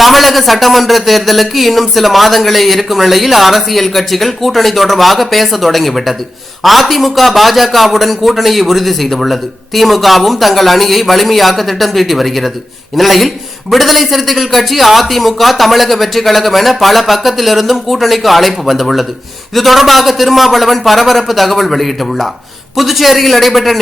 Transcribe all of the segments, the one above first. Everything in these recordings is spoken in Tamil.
தமிழக சட்டமன்ற தேர்தலுக்கு இன்னும் சில மாதங்களே இருக்கும் நிலையில் அரசியல் கட்சிகள் கூட்டணி தொடர்பாக பேச தொடங்கிவிட்டது. அதிமுக பாஜகவுடன் கூட்டணியை உறுதி செய்துள்ளது. திமுகவும் தங்கள் அணியை வலிமையாக்க திட்டம் தீட்டி வருகிறது. இந்நிலையில் விடுதலை சிறுத்தைகள் கட்சி அதிமுக தமிழக வெற்றி கழகம் என பல பக்கத்திலிருந்தும் கூட்டணிக்கு அழைப்பு வந்துள்ளது. இது தொடர்பாக திருமாவளவன் பரபரப்பு தகவல் வெளியிட்டுள்ளார். புதுச்சேரியில் நடைபெற்ற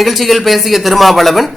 நிகழ்ச்சியில் பேசிய திருமாவளவன்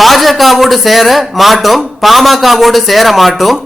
பாஜகவோடு சேர மாட்டோம் பாமகவோடு சேர மாட்டோம்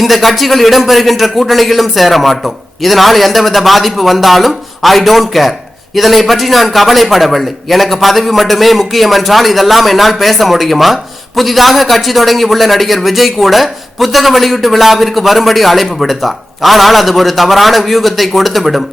இந்த கட்சிகள் இடம்பெறுகின்ற கூட்டணியிலும் சேர மாட்டோம் இதனால் எந்தவித பாதிப்பு வந்தாலும் ஐ டோன்ட் கேர் இதனை பற்றி நான் கவலைப்படவில்லை. எனக்கு பதவி மட்டுமே முக்கியம் என்றால் இதெல்லாம் என்னால் பேச முடியுமா? புதிதாக கட்சி தொடங்கி உள்ள நடிகர் விஜய் கூட புத்தக வெளியீட்டு விழாவிற்கு வரும்படி அழைப்பு விடுத்தார். ஆனால் அது ஒரு தவறான வியூகத்தை கொடுத்துவிடும்.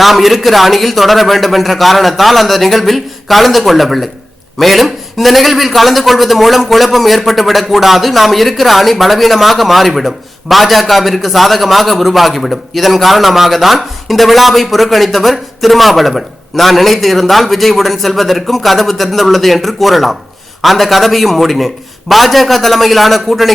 நாம் இருக்கிற அணியில் தொடர வேண்டும் என்ற காரணத்தால் அந்த நிகழ்வில் கலந்து கொள்ளவில்லை. மேலும் இந்த நிகழ்வில் கலந்து கொள்வது மூலம் குழப்பம் ஏற்பட்டுவிடக் கூடாது நாம் இருக்கிற அணி பலவீனமாக மாறிவிடும். பாஜகவிற்கு சாதகமாக உருவாகிவிடும். இதன் காரணமாக தான் இந்த விழாவை புறக்கணித்தவர் திருமாவளவன். நான் நினைத்து இருந்தால் விஜய்வுடன் செல்வதற்கும் கதவு திறந்துள்ளது என்று கூறலாம். அந்த கதவையும் மூடினேன். பாஜக தலைமையிலான கூட்டணி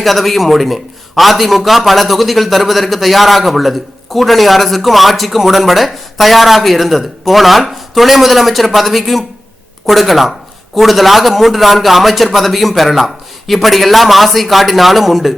கதவையும் மூடினேன். அதிமுக பல தொகுதிகள் தருவதற்கு தயாராக உள்ளது. கூட்டணி அரசுக்கும் ஆட்சிக்கும் உடன்பட தயாராக இருந்தது. போனால் துணை முதலமைச்சர் பதவிக்கும் கொடுக்கலாம். கூடுதலாக மூன்று நான்கு அமைச்சர் பதவியும் பெறலாம். இப்படியெல்லாம் ஆசை காட்டினாலும் உண்டு.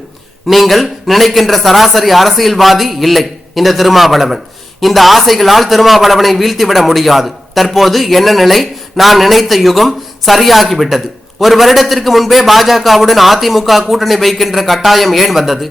நீங்கள் நினைக்கின்ற சராசரி அரசியல்வாதி இல்லை. இந்த திருமாவளவன். இந்த ஆசைகளால் திருமாவளவனை வீழ்த்திவிட முடியாது. தற்போது என்ன நிலை? நான் நினைத்த யுகம் சரியாகிவிட்டது. ஒரு வருடத்திற்கு முன்பே பாஜகவுடன் அதிமுக கூட்டணி வைக்கின்ற கட்டாயம் ஏன் வந்தது?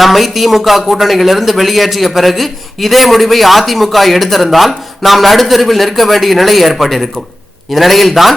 நம்மை திமுக கூட்டணியிலிருந்து வெளியேற்றிய பிறகு இதே முடிவை அதிமுக எடுத்திருந்தால் நாம் நடுத்தெருவில் நிற்க வேண்டிய நிலை ஏற்பட்டிருக்கும். இந்நிலையில்தான்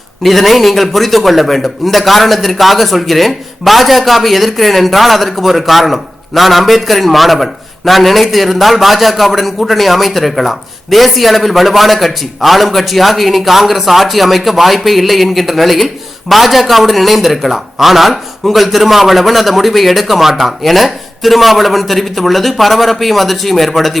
இதனை நீங்கள் புரிந்து கொள்ள வேண்டும். இந்த காரணத்திற்காக சொல்கிறேன் பாஜகவை எதிர்க்கிறேன் என்றால் அதற்கு ஒரு காரணம். நான் அம்பேத்கரின் மாணவன். நான் நினைத்து இருந்தால் பாஜகவுடன் கூட்டணி அமைத்திருக்கலாம். தேசிய அளவில் வலுவான கட்சி ஆளும் கட்சியாக இனி காங்கிரஸ் ஆட்சி அமைக்க வாய்ப்பே இல்லை என்கின்ற நிலையில் பாஜகவுடன் இணைந்திருக்கலாம். ஆனால் உங்கள் திருமாவளவன் அந்த முடிவை எடுக்க மாட்டான் என திருமாவளவன் தெரிவித்துள்ளது பரபரப்பையும் அதிர்ச்சியும் ஏற்படுத்தி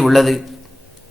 உள்ளது